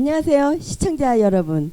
안녕하세요, 시청자 여러분.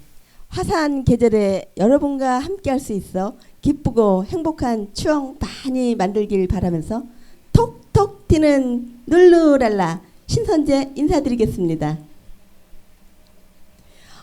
화사한 계절에 여러분과 함께 할 수 있어 기쁘고 행복한 추억 많이 만들길 바라면서 톡톡 튀는 룰루랄라 신선재 인사드리겠습니다.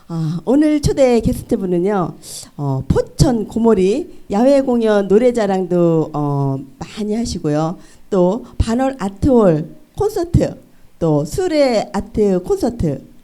아, 오늘 초대 게스트분은요, 어, 포천 고모리 야외 공연 노래자랑도 어, 많이 하시고요. 또 반월 아트홀 콘서트, 또 수레 아트 콘서트,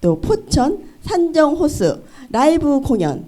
또 포천 산정 호수 라이브 공연,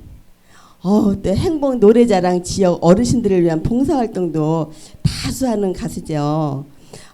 어, 또 행복 노래자랑 지역 어르신들을 위한 봉사활동도 다수 하는 가수죠.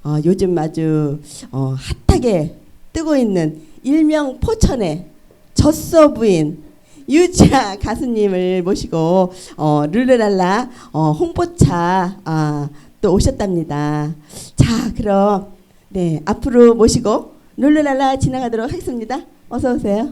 어, 요즘 아주 어, 핫하게 뜨고 있는 일명 포천의 젖소 부인 유지아 가수님을 모시고 어, 룰루랄라 어, 홍보차 아, 또 오셨답니다. 자, 그럼 네 앞으로 모시고 룰루랄라 진행하도록 하겠습니다. 어서 오세요.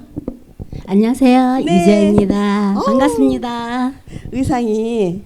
안녕하세요. 네. 이재입니다. 어. 반갑습니다. 의상이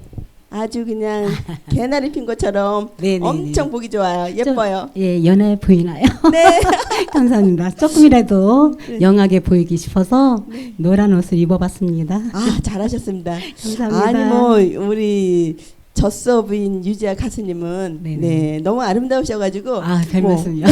아주 그냥 개나리 핀 것처럼 네네네. 엄청 보기 좋아요. 예뻐요. 예, 연애 보이나요? 네. 감사합니다. 조금이라도 네. 영하게 보이기 싶어서 노란 옷을 입어봤습니다. 아 잘하셨습니다. 감사합니다. 아니 뭐 우리 젖소 부인 유지아 가수님은 네네. 네 너무 아름다우셔가지고 아, 별 뭐, 말씀이요.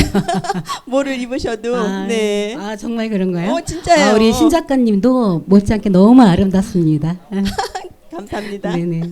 뭐를 입으셔도 아, 네. 아, 정말 그런가요? 어 진짜요. 아, 우리 신 작가님도 못지않게 너무 아름답습니다. 감사합니다. 네네.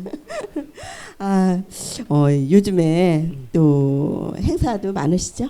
아 어, 요즘에 또 행사도 많으시죠?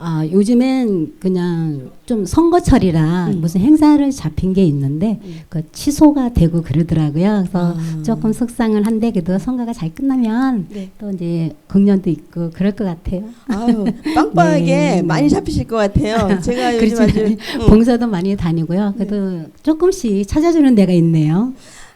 아, 요즘엔 그냥 좀 선거철이라 음. 무슨 행사를 잡힌 게 있는데 음. 그 취소가 되고 그러더라고요. 그래서 아. 조금 속상은 한데 그래도 선거가 잘 끝나면 네. 또 이제 공연도 있고 그럴 것 같아요. 아유 빵빵하게 네. 많이 잡히실 것 같아요. 제가 요즘 아주. 응. 봉사도 많이 다니고요. 그래도 조금씩 찾아주는 데가 있네요.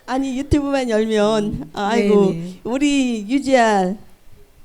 아니 유튜브만 열면 아이고 네네. 우리 유지아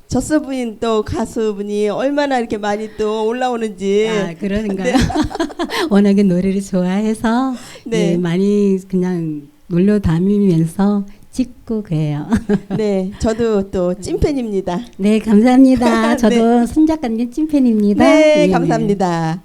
젖소 부인 또 가수분이 얼마나 이렇게 많이 또 올라오는지 아 그러는가요? 워낙에 노래를 좋아해서 네. 네. 많이 그냥 놀러 다니면서 찍고 그래요. 네 저도 또 찐팬입니다. 네 감사합니다. 저도 손 작가님 찐팬입니다. 네, 감사합니다.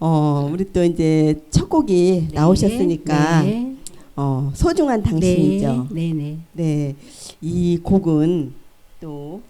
어 우리 또 이제 첫 곡이 나오셨으니까 네. 어 소중한 당신이죠. 네, 네, 네, 이 곡은 또 음.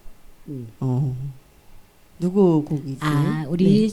어, 누구 곡이지? 아 우리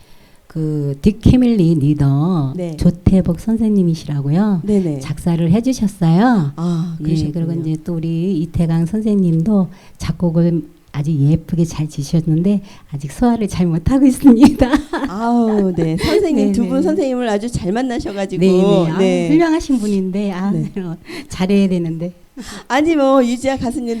그 딕캐밀리 리더 네. 조태복 선생님이시라고요. 네, 네. 작사를 해주셨어요. 아, 예. 그리고 이제 또 우리 이태강 선생님도 작곡을 아주 예쁘게 잘 지셨는데 아직 소화를 잘 못하고 있습니다. 아우, 네. 선생님 네, 두분 네. 선생님을 아주 잘 만나셔가지고 네네. 아, 네. 훌륭하신 분인데 아 네. 잘해야 되는데. 아니 뭐 유지아 가수님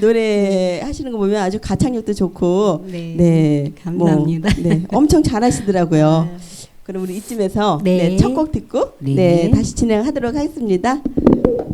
노래 하시는 거 보면 아주 가창력도 좋고 네. 네, 감사합니다. 뭐, 네, 엄청 잘하시더라고요. 아, 그럼 우리 이쯤에서 네. 네, 첫 곡 듣고 네. 네. 다시 진행하도록 하겠습니다.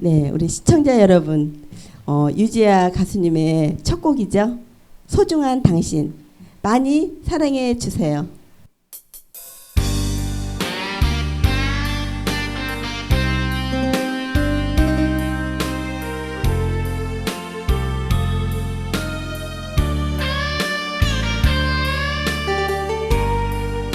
네, 우리 시청자 여러분, 어, 유지아 가수님의 첫 곡이죠. 소중한 당신 많이 사랑해 주세요.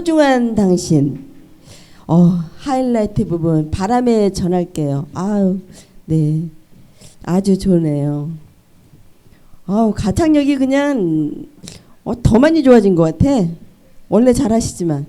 소중한 당신. 어, 하이라이트 부분 바람에 전할게요. 아유, 네. 아주 좋네요. 아우, 가창력이 그냥 어, 더 많이 좋아진 것 같아. 원래 잘하시지만.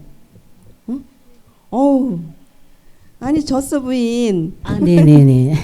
응? 어우. 아니, 졌어 부인. 아, 네네네.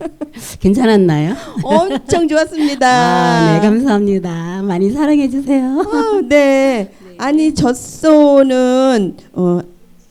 괜찮았나요? 엄청 좋았습니다. 아, 네, 감사합니다. 많이 사랑해 주세요. 어, 네. 아니, 젖소는 어,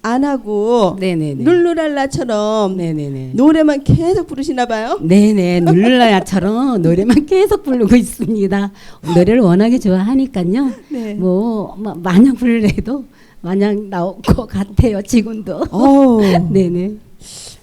안 하고 네네네. 룰루랄라처럼 네네네. 노래만 계속 부르시나 봐요. 네네. 눌러야처럼 노래만 계속 부르고 있습니다. 노래를 워낙에 좋아하니까요. 네. 뭐, 마- 마냥 부르래도 마냥 나올 것 같아요. 지금도. 네네.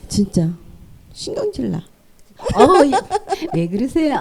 진짜 신경질 나. 어, 왜 그러세요?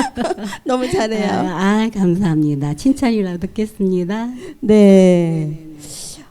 너무 잘해요. 아, 아, 감사합니다. 칭찬이라도 듣겠습니다. 네.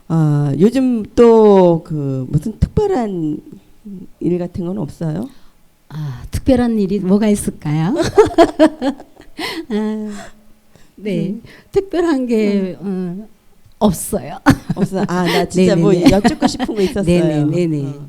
아, 요즘 또 그 무슨 특별한 일 같은 건 없어요? 아, 특별한 일이 뭐가 있을까요? 아, 네, 음. 특별한 게 어, 없어요. 없어. 아, 나 진짜 네네네. 뭐 여쭙고 싶은 거 있었어요. 네네네네. 어.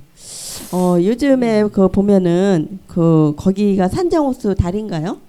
어, 요즘에 그 보면은 그 거기가 산정호수 다리인가요?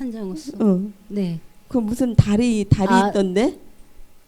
산정호수. 응. 네. 그 무슨 다리 다리 아. 있던데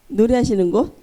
노래하시는 곳?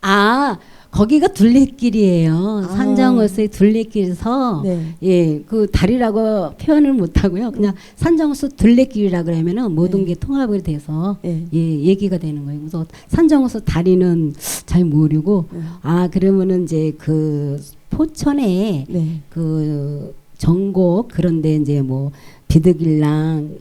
아, 거기가 둘레길이에요. 아. 산정호수의 둘레길에서 네. 예, 그 다리라고 표현을 못 하고요. 그냥 산정호수 둘레길이라 그러면은 모든 네. 게 통합이 돼서 네. 예, 얘기가 되는 거예요. 그래서 산정호수 다리는 잘 모르고 네. 아, 그러면은 이제 그 포천에 네. 그 전곡 그런데 이제 뭐 비득일랑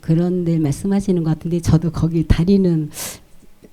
그런 데 말씀하시는 것 같은데 저도 거기 다리는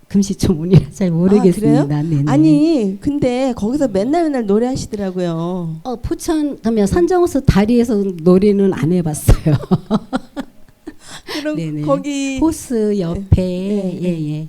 금시초문이라 잘 모르겠습니다. 네네. 아니 근데 거기서 맨날 맨날 노래하시더라고요. 어, 포천 그러면 산정호수 다리에서 노래는 안 해봤어요. 그럼 네네. 거기 호수 옆에 네, 네. 예예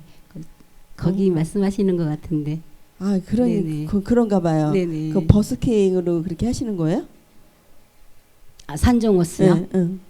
거기 어. 말씀하시는 것 같은데. 아 그런. 그, 그런가 봐요. 네네. 그 버스킹으로 그렇게 하시는 거예요? 아, 산정호수요. 네, 응.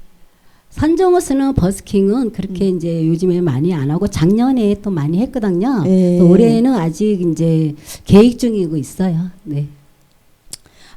산정호수는 버스킹은 그렇게 이제 요즘에 많이 안 하고 작년에 또 많이 했거든요. 네. 또 올해는 아직 이제 계획 중이고 있어요. 네.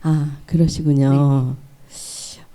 아 그러시군요.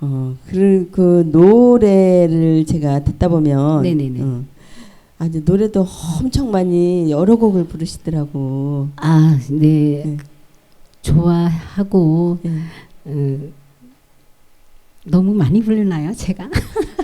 어, 그, 그 노래를 제가 듣다 보면 네네네. 응. 아주 노래도 엄청 많이 여러 곡을 부르시더라고. 아, 네. 네. 좋아하고 예. 어, 너무 많이 부르나요, 제가?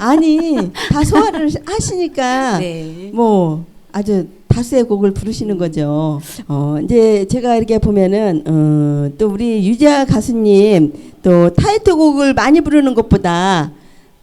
아니 다 소화를 하시니까 네. 뭐 아주 다수의 곡을 부르시는 거죠. 어, 이제 제가 이렇게 보면은 어, 또 우리 유자 가수님 또 타이틀곡을 많이 부르는 것보다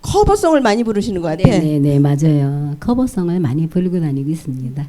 커버송을 많이 부르시는 것 같아. 네네네 맞아요. 커버송을 많이 부르고 다니고 있습니다.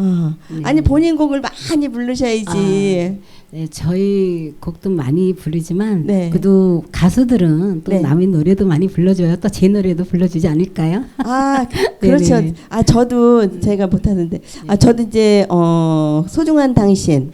어. 네. 아니 본인 곡을 많이 부르셔야지. 네, 저희 곡도 많이 부르지만 네. 그래도 가수들은 또 네. 남의 노래도 많이 불러줘요. 또 제 노래도 불러주지 않을까요? 아 그렇죠. 네네. 아 저도 제가 못하는데 아 저도 이제 어 소중한 당신.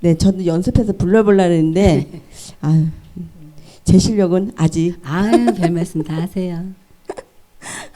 네 저도 연습해서 불러보려 했는데 아제 실력은 아직 아유 별 말씀 다 하세요.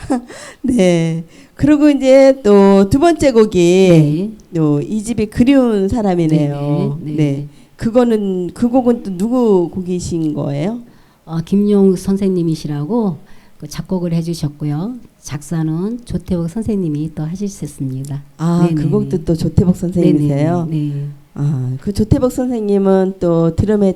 네. 그리고 이제 또 두 번째 곡이 네. 또이 집이 그리운 사람이네요. 네, 네. 네. 그거는 그 곡은 또 누구 곡이신 거예요? 어, 김용 선생님이시라고 그 작곡을 해주셨고요. 작사는 조태복 선생님이 또 하셨습니다. 아, 네네. 그 곡도 또 조태복 선생님이세요. 네네. 아, 그 조태복 선생님은 또 드럼의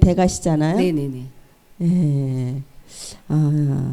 대가시잖아요. 네네네. 예. 아,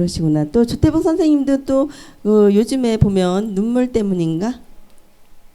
그러시구나. 또 조태복 선생님도 또그 요즘에 보면 눈물 때문인가?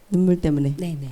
눈물 때문에 네네.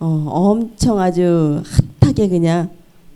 어, 엄청 아주 핫하게 그냥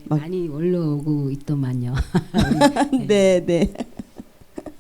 막- 많이 올라오고 있더만요. 네, 네.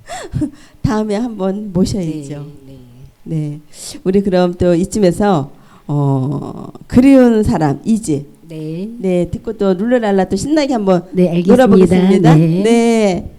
다음에 한번 모셔야죠. 네. 네. 우리 그럼 또 이쯤에서 어, 그리운 사람 이지. 네. 네, 듣고 또 룰루랄라 또 신나게 한번 네, 알겠습니다. 놀아보겠습니다. 네. 네.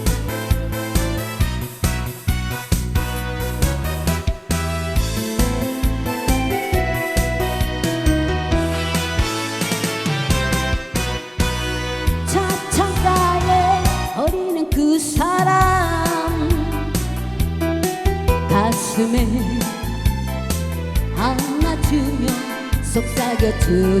속삭여주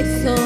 eso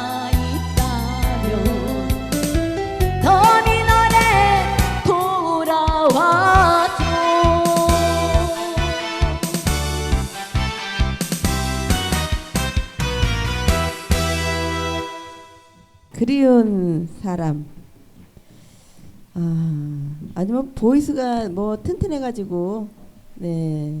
보이스가 뭐 튼튼해가지고 네.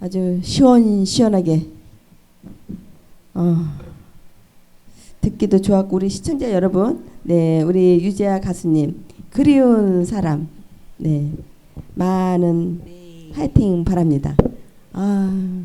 아주 시원 시원하게. 어. 듣기도 좋았고 우리 시청자 여러분. 네 우리 유재하 가수님. 그리운 사람. 네. 많은 파이팅 바랍니다. 아.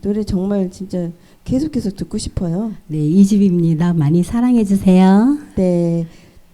노래 정말 진짜 계속 계속 듣고 싶어요. 네, 이 집입니다. 많이 사랑해 주세요. 네.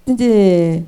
이제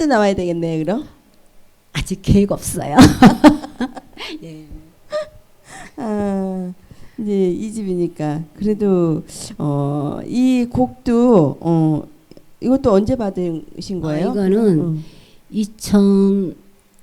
3집도 나와야 되겠네요, 그럼. 아직 계획 없어요. 예. 아, 이제 이 집이니까 그래도 어, 이 곡도 어, 이것도 언제 받으신 거예요? 아, 이거는 어. 2000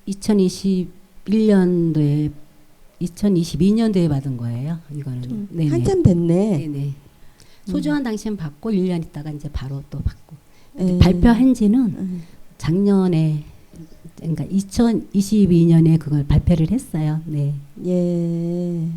2021년도에 2022년도에 받은 거예요. 이거는 음, 네네. 한참 됐네. 네네. 소중한 당신 받고 1년 있다가 이제 바로 또 받고 예. 발표한 지는 음, 작년에 그러니까 2022년에 그걸 발표를 했어요. 네. 예.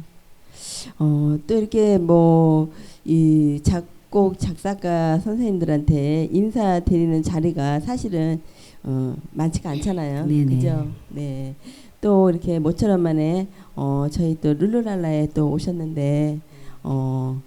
어, 또 이렇게 뭐 이 작곡 작사가 선생님들한테 인사드리는 자리가 사실은 어, 많지가 않잖아요. 네네. 그죠? 네. 또 이렇게 모처럼 만에 어, 저희 또 룰루랄라에 또 오셨는데 어,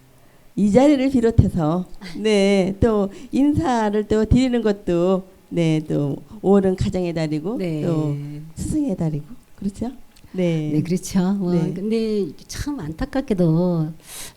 이 자리를 비롯해서 네, 또 인사를 또 드리는 것도 네, 또 5월은 가정의 달이고 네. 또 스승의 달이고 그렇죠? 네. 네, 그렇죠. 뭐 네. 근데 참 안타깝게도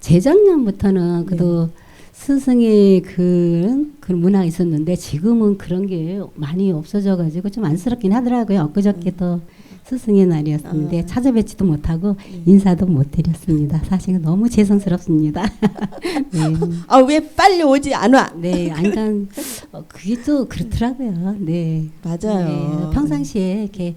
재작년부터는 그래도 네. 스승의 그, 그 문화가 있었는데 지금은 그런 게 많이 없어져 가지고 좀 안쓰럽긴 하더라고요. 엊그저께도 스승의 날이었는데 아. 찾아뵙지도 못하고 네. 인사도 못 드렸습니다. 사실은 너무 죄송스럽습니다. 네. 아왜 빨리 오지 않아? 네, 안간 어, 그게 또 그렇더라고요. 네. 맞아요. 네, 평상시에 이렇게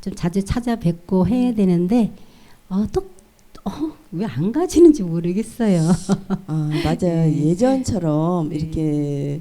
좀 자주 찾아뵙고 해야 되는데 어, 또 어, 왜 안 가지는지 모르겠어요. 아 맞아요. 네. 예전처럼 네. 이렇게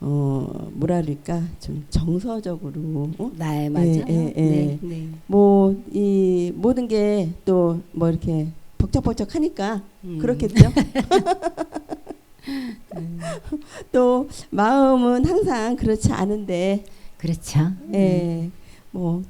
어 뭐랄까 좀 정서적으로 어? 네, 맞아요. 예, 예, 예. 네, 네. 뭐이 모든 게 또 뭐 이렇게 벅적벅적하니까 음. 그렇겠죠. 또 마음은 항상 그렇지 않은데 그렇죠. 예. 뭐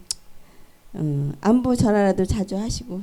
어, 안부 전화라도 자주 하시고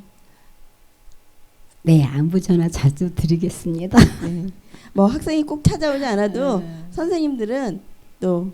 네, 안부 전화 자주 드리겠습니다. 네. 뭐 학생이 꼭 찾아오지 않아도 네. 선생님들은 또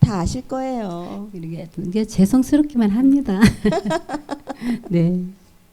다 아실 거예요. 이게 이게 죄송스럽기만 합니다. 네.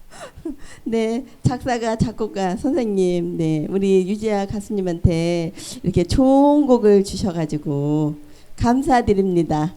네, 작사가 작곡가 선생님, 네, 우리 유지아 가수님한테 이렇게 좋은 곡을 주셔가지고 감사드립니다.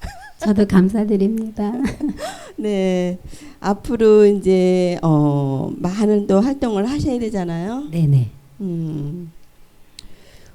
저도 감사드립니다. 네, 앞으로 이제 어 많은 또 활동을 하셔야 되잖아요. 네, 네. 음,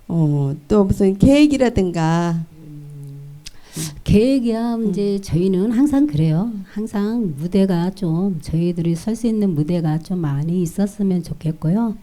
어 또 무슨 계획이라든가, 계획이야 음. 이제 저희는 항상 그래요. 항상 무대가 좀 저희들이 설 수 있는 무대가 좀 많이 있었으면 좋겠고요.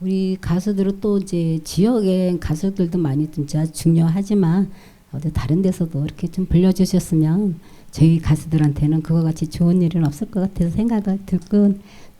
우리 가수들은 또 이제 지역의 가수들도 많이 진짜 중요하지만 어디 다른 데서도 이렇게 좀 불러주셨으면 저희 가수들한테는 그거 같이 좋은 일은 없을 것 같아서 생각을 듣고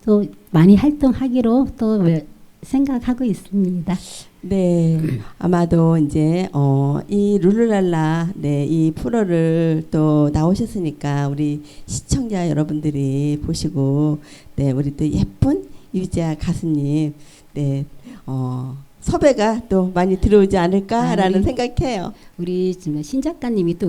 또 많이 활동하기로 또 왜- 생각하고 있습니다. 네, 아마도 이제 어 이 룰루랄라 네 이 프로를 또 나오셨으니까 우리 시청자 여러분들이 보시고 네 우리 또 예쁜 유지아 가수님 네 어 섭외가 또 많이 들어오지 않을까라는 아, 우리- 생각해요. 우리 지금 신 작가님이 또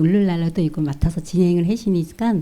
울룰랄라도 이걸 맡아서 진행을 하시니까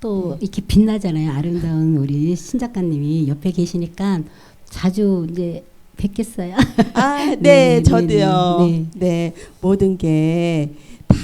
또 이렇게 빛나잖아요. 아름다운 우리 신 작가님이 옆에 계시니까 자주 이제 뵙겠어요. 아, 네, 네, 네, 저도요. 네, 네, 모든 게 다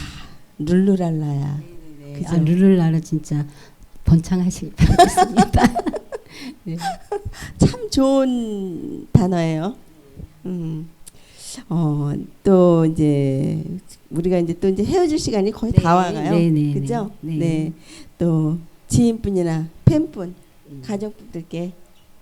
룰루랄라야. 그죠? 아, 룰룰랄라 진짜 번창하시길 바라겠습니다. 네. 참 좋은 단어예요. 음. 어, 또 이제 우리가 이제 또 이제 헤어질 시간이 거의 다 와가요. 네, 네, 그죠? 네. 네. 네. 또 지인분이나 팬분, 음. 가족분들께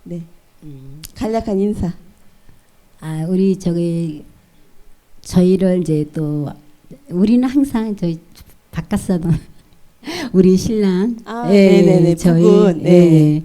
네. 음. 간략한 인사. 아, 우리 저기 저희를 이제 또 우리는 항상 저희 바깥서도 우리 신랑 아, 네네네, 저희 부군, 네. 예,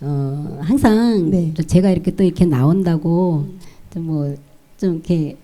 어, 항상 네. 또 제가 이렇게 또 이렇게 나온다고 좀 뭐 좀 이렇게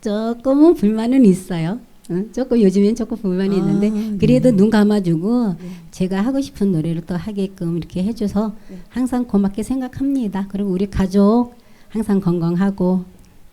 조금은 불만은 있어요. 응? 조금 요즘엔 조금 불만이 아, 있는데 네. 그래도 눈 감아주고 제가 하고 싶은 노래를 또 하게끔 이렇게 해줘서 네. 항상 고맙게 생각합니다. 그리고 우리 가족 항상 건강하고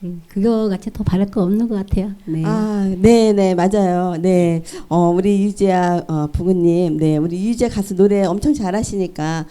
음, 그거 같이 더 바랄 거 없는 것 같아요. 네. 아, 네, 네, 맞아요. 네, 어, 우리 유지아 어, 부부님, 네, 우리 유지아 가수 노래 엄청 잘하시니까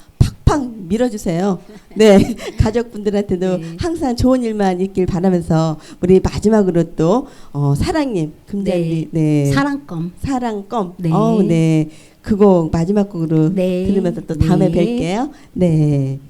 팍팍 밀어주세요. 네, 가족분들한테도 네. 항상 좋은 일만 있길 바라면서 우리 마지막으로 또 어, 사랑님, 금잔디, 네, 사랑껌. 사랑껌, 네. 어, 네, 그곡 마지막 곡으로 네. 들으면서 또 다음에 네. 뵐게요. 네.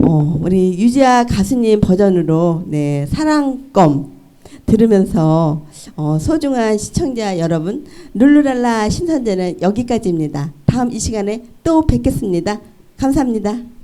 어, 우리 유지아 가수님 버전으로 네, 사랑껌 들으면서 어, 소중한 시청자 여러분 룰루랄라 신선제는 여기까지입니다. 다음 이 시간에 또 뵙겠습니다. 감사합니다.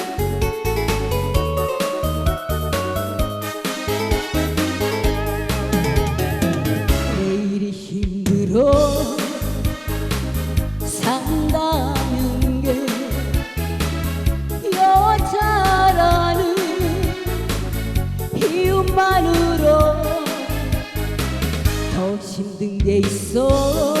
힘든 게 있어.